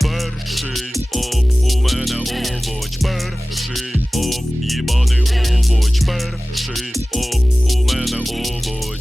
Перший об у мене овоч, перший оп, їбаний овоч, перший об. у мене овоч.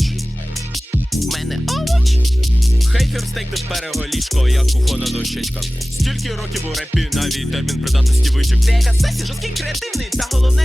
У мене овоч. Хейфер стейк до берега ліжко, як кухона дощечка. Стільки років у репі, навіть термін придатності вичок. Дека сесі, жорсткий креативний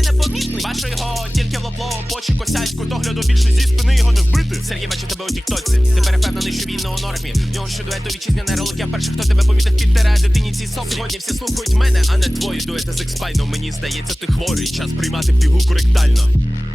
та непомітний. Бачу його тільки в лопло, очі косять, кутогляду більше зі спини його не вбити. Сергій бачу тебе у тіктоці. Ти перепевнений, що він не у нормі. В нього що дуету вітчизняне ролик, я перший, хто тебе помітив, підтирає дитині ці соплі. Сьогодні всі слухають мене, а не твої дуети з експайном. Мені здається, ти хворий. Час приймати пігулку ректально.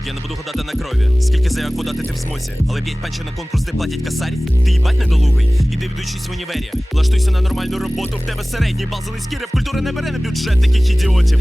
Я не буду гадати на крові. Скільки заявок подати ти в змозі? Але п'ять панчів на конкурс де платять касарі? Ти їбать недолугий. Іди ведучись в універі. Влаштуйся на нормальну роботу. В тебе середній бал зализькіри в культури не бере на бюджет таких ідіотів.